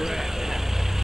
Grab.